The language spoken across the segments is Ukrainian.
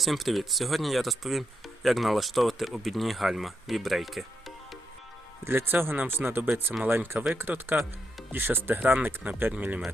Всім привіт! Сьогодні я розповім, як налаштовувати обідні гальма вібрейки. Для цього нам знадобиться маленька викрутка і шестигранник на 5 мм.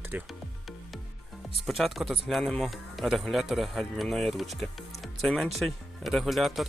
Спочатку розглянемо регулятори гальмівної ручки. Цей менший регулятор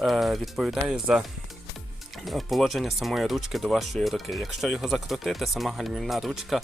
е, відповідає за положення самої ручки до вашої руки. Якщо його закрутити, сама гальмівна ручка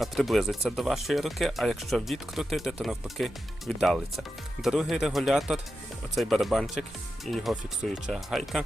е, приблизиться до вашої руки, а якщо відкрутити, то навпаки віддалиться. Другий регулятор, оцей барабанчик і його фіксуюча гайка,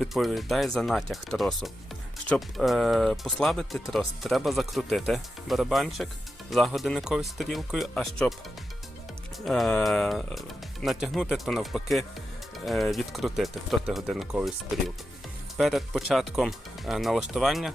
відповідає за натяг тросу. Щоб е, послабити трос, треба закрутити барабанчик за годинниковою стрілкою, а щоб е, натягнути, то навпаки е, відкрутити проти годинникової стрілки. Перед початком е, налаштування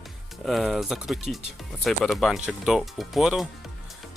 е, закрутіть оцей барабанчик до упору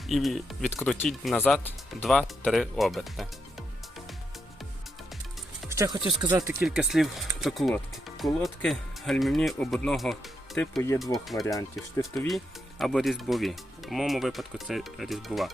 і відкрутіть назад 2-3 оберти. Ще хочу сказати кілька слів про колодки. Колодки гальмівні ободного типу є двох варіантів: штифтові або різьбові. У моєму випадку це різьбова.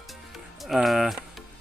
Е,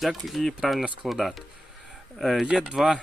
як її правильно складати? Є два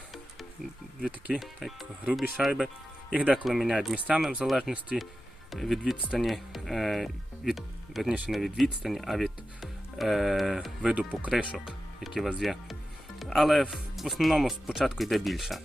дві такі так, грубі шайби. Їх деколи міняють місцями в залежності від відстані, е, від, верніше не від відстані, а від е, виду покришок, які у вас є. Але в основному спочатку йде більше.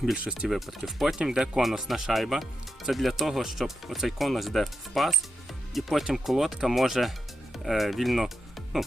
В більшості випадків. Потім йде конусна шайба. Це для того, щоб оцей конус йде в паз, і потім колодка може е, вільно ну,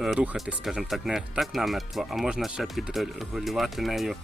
е, рухатись, скажімо так, не так намертво, а можна ще підрегулювати нею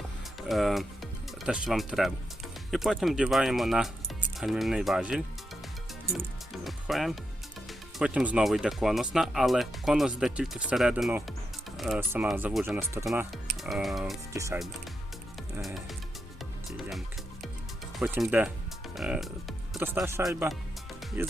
е, те, що вам треба. І потім вдіваємо на гальмівний важіль. Запхаємо. Потім знову йде конусна, але конус йде тільки всередину, е, сама завужена сторона е, в шайби. Е, ті ямки. Потім йде проста шайба і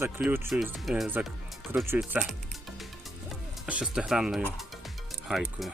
закручується шестигранною гайкою.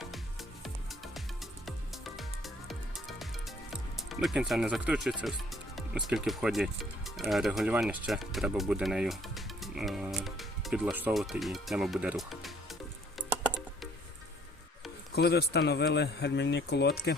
До кінця не закручується, оскільки в ході е, регулювання ще треба буде нею е, підлаштовувати і нема буде рух. Коли ви встановили гальмівні колодки,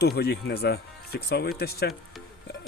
туго їх не зафіксовуйте ще,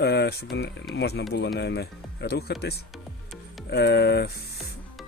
е, щоб можна було ними рухатись.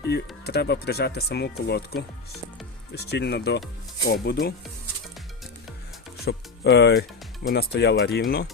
І треба прижати саму колодку щільно до ободу, щоб вона стояла рівно,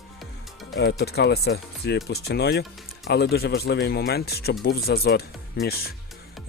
торкалася цією площиною, але дуже важливий момент, щоб був зазор між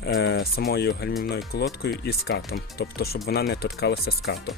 е, самою гальмівною колодкою і скатом, тобто щоб вона не торкалася скату.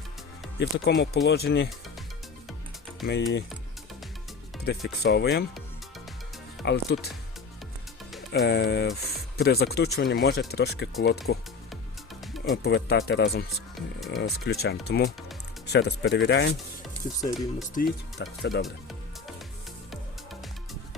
І в такому положенні ми її прифіксовуємо, але тут е, при закручуванні може трошки колодку е, повертати разом з, е, з ключем. Тому ще раз перевіряємо. Чи все рівно стоїть? Так, все добре.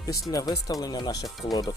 Після виставлення наших колодок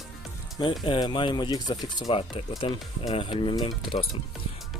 ми е, маємо їх зафіксувати отим е, гальмівним тросом.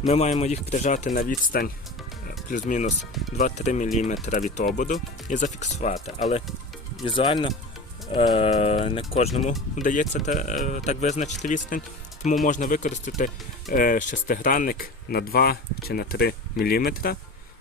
Ми маємо їх прижати на відстань е, плюс-мінус 2-3 мм від ободу і зафіксувати. Але візуально е, не кожному вдається те, е, так визначити відстань, тому можна використати е, шестигранник на 2 чи на 3 мм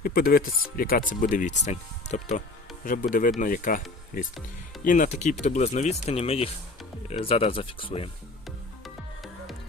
і подивитися, яка це буде відстань. Тобто вже буде видно, яка відстань. І на такій приблизно відстані ми їх е, зараз зафіксуємо.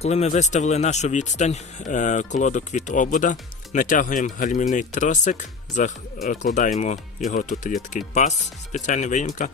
Коли ми виставили нашу відстань е, колодок від обода, натягуємо гальмівний тросик, закладаємо його, тут є такий пас, спеціальна виїмка,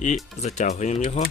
і затягуємо його.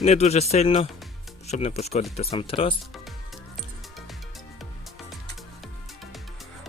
Не дуже сильно, щоб не пошкодити сам трос.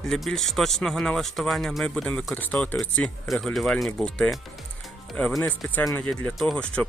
Для більш точного налаштування ми будемо використовувати оці регулювальні болти. Е, Вони спеціально є для того, щоб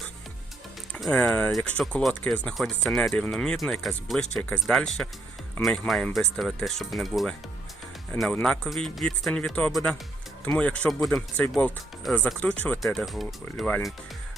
е, якщо колодки знаходяться нерівномірно, якась ближче, якась далі, ми їх маємо виставити, щоб вони були на однаковій відстані від обода. Тому якщо будемо цей болт е, закручувати регулювальний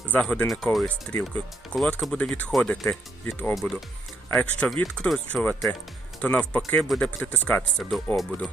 за годинниковою стрілкою, колодка буде відходити від ободу. А якщо відкручувати, то навпаки буде притискатися до ободу.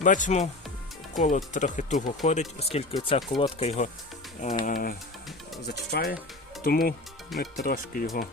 Бачимо, коло трохи туго ходить, оскільки ця колодка його е, зачіпає, тому ми трошки його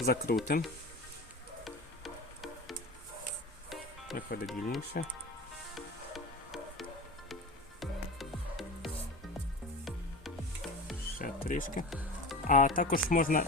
закрутимо. Виходить вільніше. Ще трішки. А також можна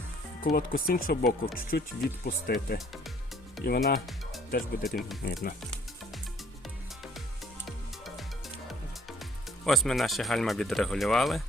колодку з іншого боку чуть-чуть відпустити. І вона теж буде рівнірна. Ось ми наші гальма відрегулювали.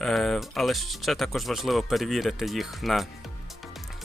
Е, але ще також важливо перевірити їх на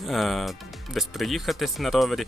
е, десь приїхатись на ровері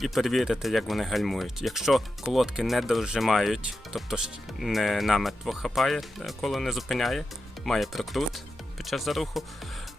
і перевірити, як вони гальмують. Якщо колодки не дожимають, тобто не намертво хапає, е, коло не зупиняє, має прокрут під час заруху,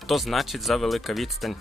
то значить за велика відстань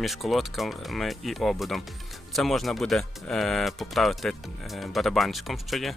між колодками і ободом. Це можна буде е, поправити е, барабанчиком, що є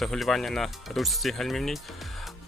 регулювання на ручці гальмівній,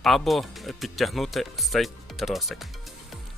або підтягнути цей тросик.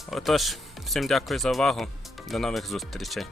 Отож, всім дякую за увагу. До нових зустрічей.